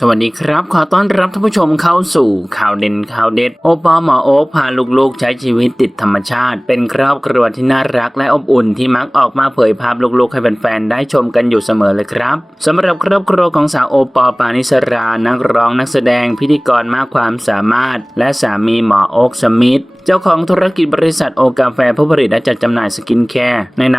สวัสดีครับ ขอต้อนรับท่านผู้ชมเข้าสู่ข่าวเด่นข่าวเด็ด โอปอหมอโอพาลูกๆ ใช้ชีวิตติดธรรมชาติ เป็นครอบครัวที่น่ารักและอบอุ่นที่มักออกมาเผยภาพลูกๆ ให้แฟนๆได้ชมกันอยู่เสมอเลยครับสำหรับครอบครัวของสาวโอปอปานิสรา นักร้องนักแสดงพิธีกรมากความสามารถ และสามีหมอโอ๊คสมิธ เจ้าของธุรกิจบริษัทโอกาแฟผู้ผลิตและจัดจำหน่ายสกินแคร์ในน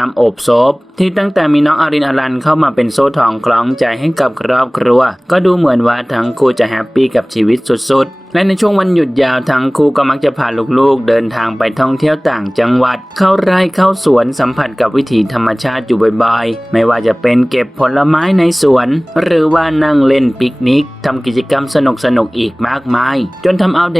ามโอบโซบที่ตั้งแต่มีน้องอารินอรันเข้ามาเป็นโซ่ทองคล้องใจให้กับครอบครัว ก็ดูเหมือนว่าทั้งคู่จะแฮปปี้กับชีวิตสุดๆ และในช่วงวันหยุดยาวทั้งคู่ก็มักจะพาลูกๆ เดินทางไปท่องเที่ยวต่างจังหวัด เข้าไร่เข้าสวนสัมผัสกับวิถีธรรมชาติอยู่บ่อยๆ ไม่ว่าจะเป็นเก็บผลไม้ในสวน หรือว่านั่งเล่นปิกนิกทำกิจกรรมสนุกๆอีกมากมาย จนทำเอาเ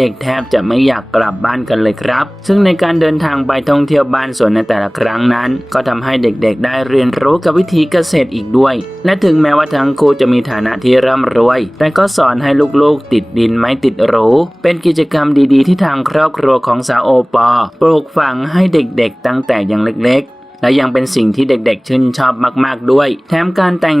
ด็กๆ แทบจะไม่อยากกลับบ้านกันเลยครับ ซึ่งในการเดินทางไปท่องเที่ยวบ้านสวนในแต่ละครั้งนั้น ก็ทำให้เด็กๆ ได้เรียนรู้กับวิถีเกษตรอีกด้วย และถึงแม้ว่าทั้งคู่จะมีฐานะที่ร่ำรวย แต่ก็สอนให้ลูกๆ ติดดินไม่ติดหรู เป็นกิจกรรมดีๆ ที่ทางครอบครัวของสาวโอปอปลูกฝังให้เด็กๆ ตั้งแต่ยังเล็กๆ และยังเป็นสิ่งที่เด็กๆ ชื่นชอบมากๆด้วย แถมการแต่ง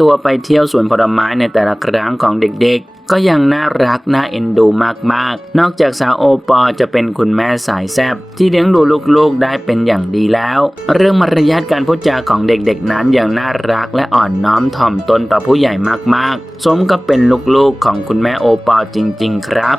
ตัวไปเที่ยวสวนผลไม้ในแต่ละครั้งของเด็กๆ ก็ยังน่ารักน่าเอ็นดูมากๆ นอกจากสาวโอปอจะเป็นคุณแม่สายแซบที่เลี้ยงดูลูกๆได้เป็นอย่างดีแล้ว เรื่องมารยาทการพูดจาของเด็กๆ นั้นยังน่ารักและอ่อนน้อมถ่อมตนต่อผู้ใหญ่มากๆ สมกับเป็นลูกๆของคุณแม่โอปอจริง ๆ ครับ